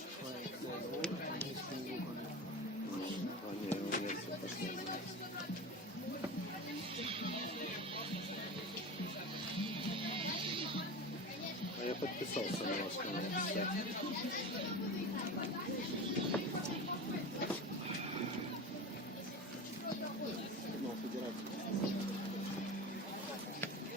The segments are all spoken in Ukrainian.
А,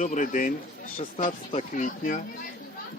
Добрий день, 16 квітня.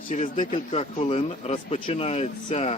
Через декілька хвилин розпочинається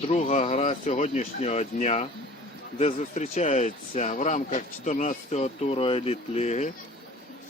друга гра сьогоднішнього дня, де зустрічаються в рамках 14-го туру еліт ліги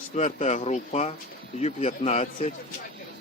четверта група Ю-15.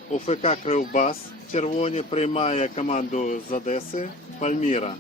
УФК Кривбас червоні приймає команду з Одеси Пальміра.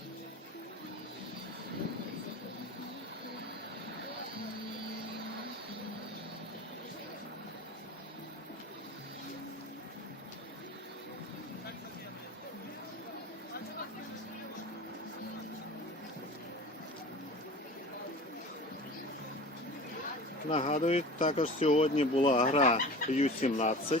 Нагадую, також сьогодні була гра Ю-17.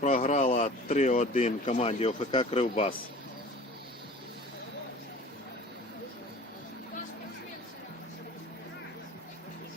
Програла 3-1 команді ОФК Кривбас.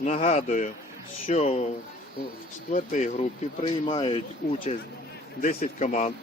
Нагадую, що в четвертій групі приймають участь 10 команд.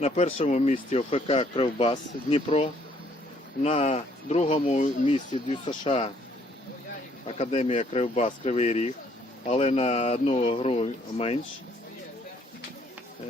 На першому місці ОФК Кривбас Дніпро. На другому місці ДЮСШ Академія Кривбас Кривий Ріг, але на одну гру менш.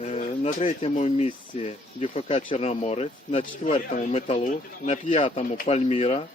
Е, На третьому місці ДЮФК Чорноморець, на четвертому Металург, на п'ятому Пальміра.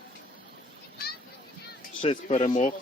Шість перемог,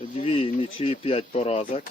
дві нічиї, п'ять поразок.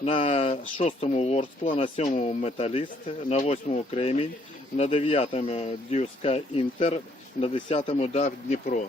На шостому Ворскла, на сьомому Металіст, на восьмому Кремінь, на дев'ятому Дюска Інтер, на десятому Дах Дніпро.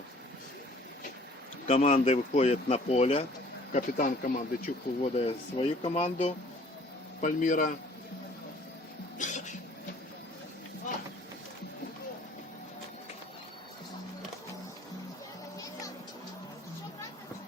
Команди виходять на поле. Капітан команди Чук виводить свою команду Пальміра.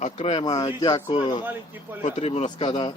Окремо дякую потрібно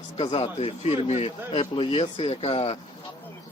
сказати фірмі Apple Yes, яка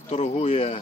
торгує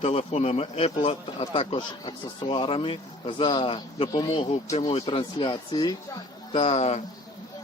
телефонами Apple, а також аксесуарами за допомогу прямої трансляції та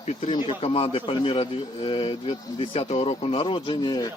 підтримки команди Пальміра 10-го року народження.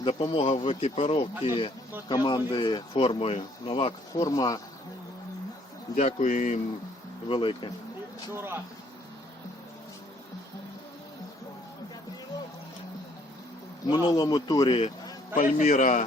Допомога в екіпіровці команди формою. Нова форма. Дякую їм велике. В минулому турі Пальміра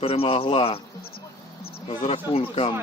перемогла з рахунком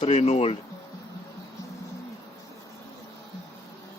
3-0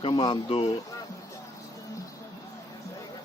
команду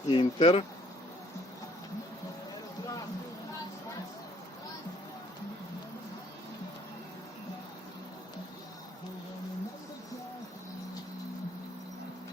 Інтер.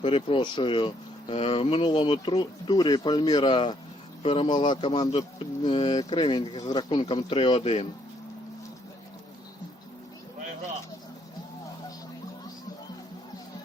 перепрошую. Е, В минулому тру- турі Пальміра перемогла команду е, Кремінь з рахунком 3-1.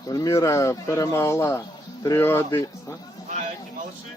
Пальміра перемогла 3-1. А? А, эти малыши?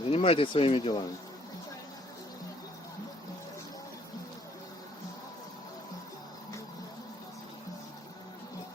Занимайтесь своими делами.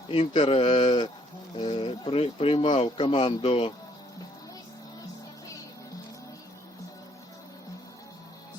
Інтер е, е, при, приймав команду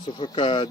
СУФК е,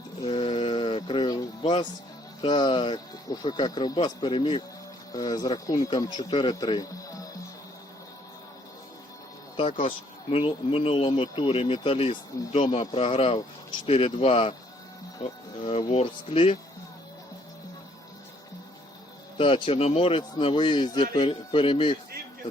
Кривбас та УФК Кривбас переміг е, з рахунком 4-3. Також в минулому турі Металіст вдома програв 4-2 е, Ворсклі. Та Чорноморець на виїзді пер- переміг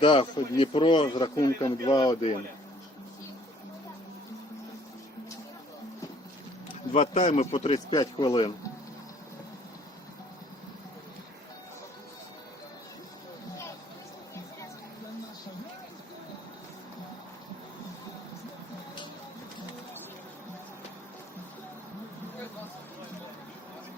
дав Дніпро з рахунком 2-1. Два тайми по 35 хвилин.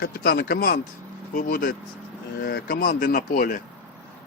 Капітани команд виводять е, команди на полі.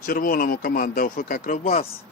Червоному команда УФК Кровбас,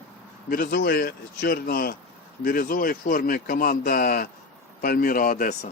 бірюзової, чорно-бірюзовій формі команда Пальміра Одеса.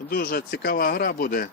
Дуже цікава гра буде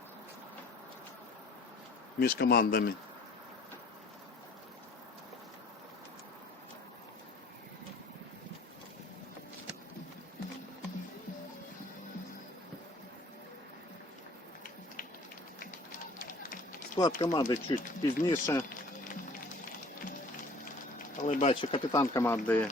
між командами. Склад команди чуть пізніше. Але бачу капітан команди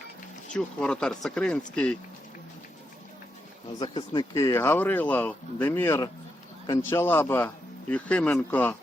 Чух, воротар Сакринський, захисники Гаврилов, Демір, Кончалаба, Юхименко,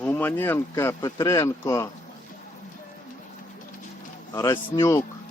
Гуманенко, Петренко, Раснюк.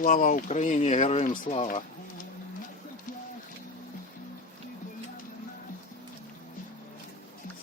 Слава Україні, героям слава!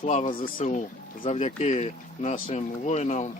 Слава ЗСУ! Завдяки нашим воїнам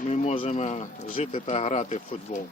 ми можемо жити та грати в футбол.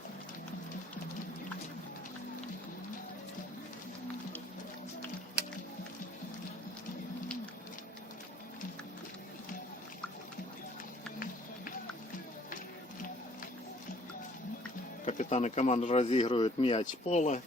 Капітани команд розігрують м'яч поле,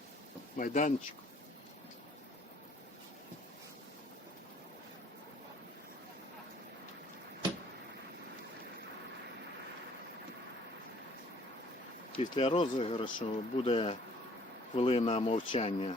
майданчик. Після розіграшу буде хвилина мовчання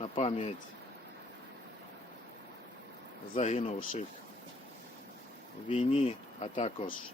на пам'ять загинувших в війні, а також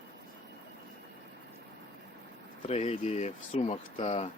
трагедії в Сумах та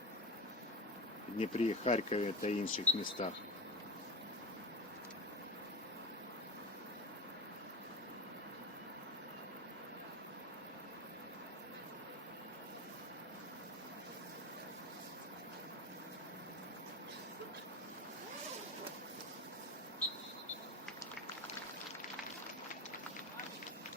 Дніпрі, Харкові та інших містах.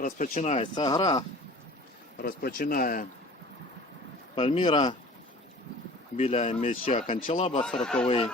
Розпочинається гра. Розпочинає Пальміра біля м'яча Канчалаба 40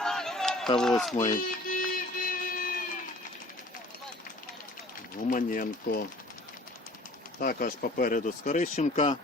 та 8. Гуманенко. Також попереду Скорищенка.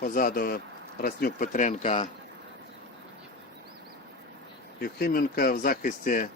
Позаду Роснюк Петренка. Юхименко в захисті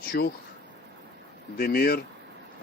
Чух, Демір,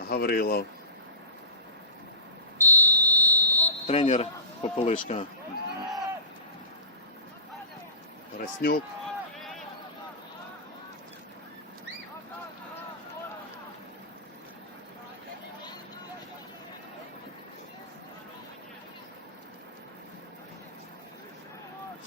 Гаврилов. Тренер Попелишка. Роснюк.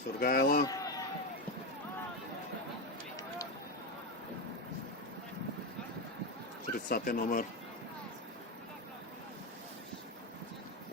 Сургайло. Тридцятий номер.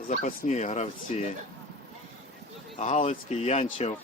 Запасні гравці. Галицький, Янчев,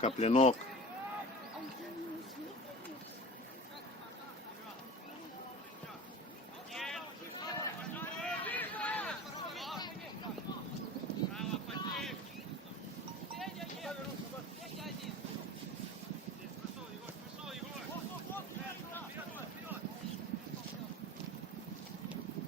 Каплінок.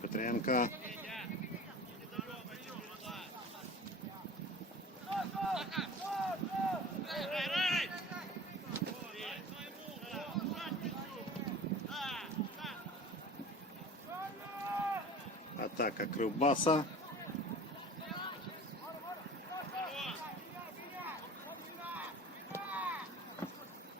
Петренко. Атака Кривбаса.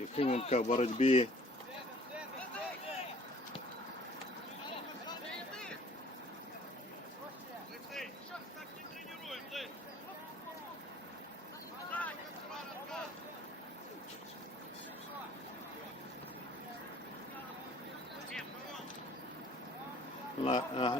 Єфименко в боротьбі.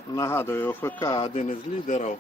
Нагадую, ОФК один із лідерів.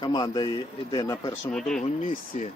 Команда йде на першому другому місці,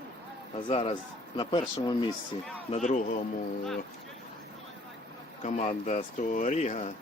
а зараз на першому місці, на другому команда з Кривого Ріга,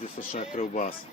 ДСШ Кривбас.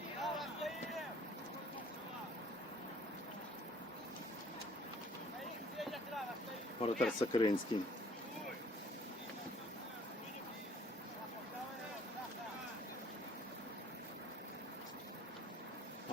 Воротар Сокиринський.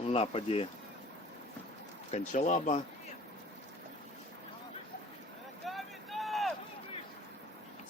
В нападі Кончалаба.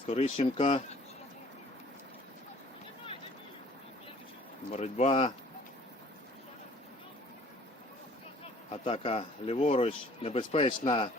Скорищенка. Боротьба. Атака ліворуч. Небезпечна.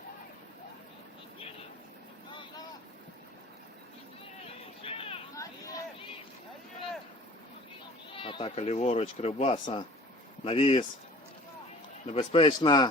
Атака ліворуч Кривбаса. Навіс. Небезпечна.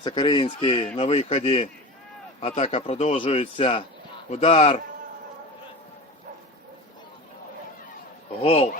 Сакаринський на виході. Атака продовжується. Удар. Гол.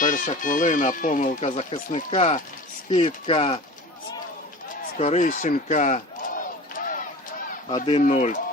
Перша хвилина. Помилка захисника. Скидка. Скорищенка. 1-0.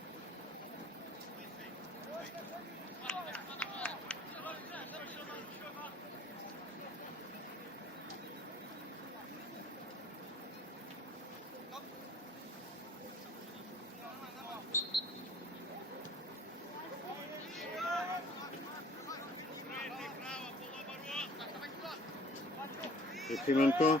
Єфименко.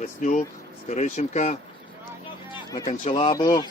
Роснюк. Скориченка. На Кончалабу.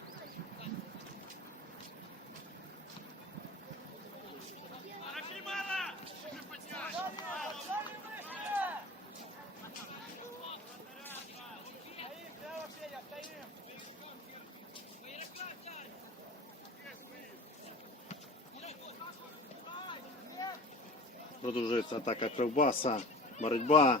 Продовжується атака Кривбаса. Боротьба.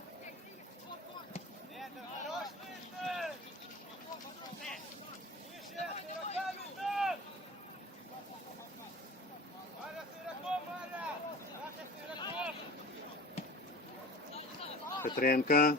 Петренко.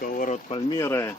Небезпека у ворот Пальміри.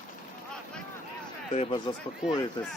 Треба заспокоїтись.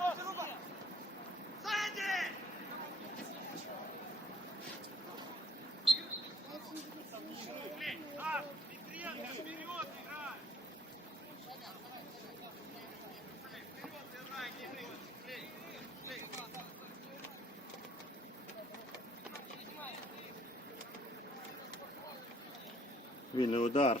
Вільний удар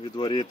від воріт.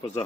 Поза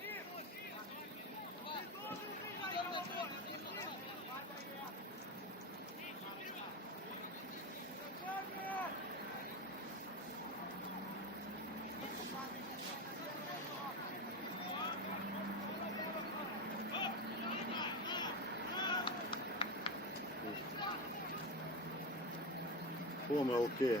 Помилки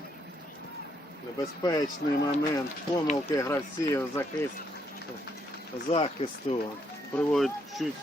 Небезпечний момент. Помилки гравців захист, захисту приводять чуть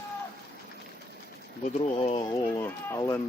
до другого голу, але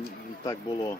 так було.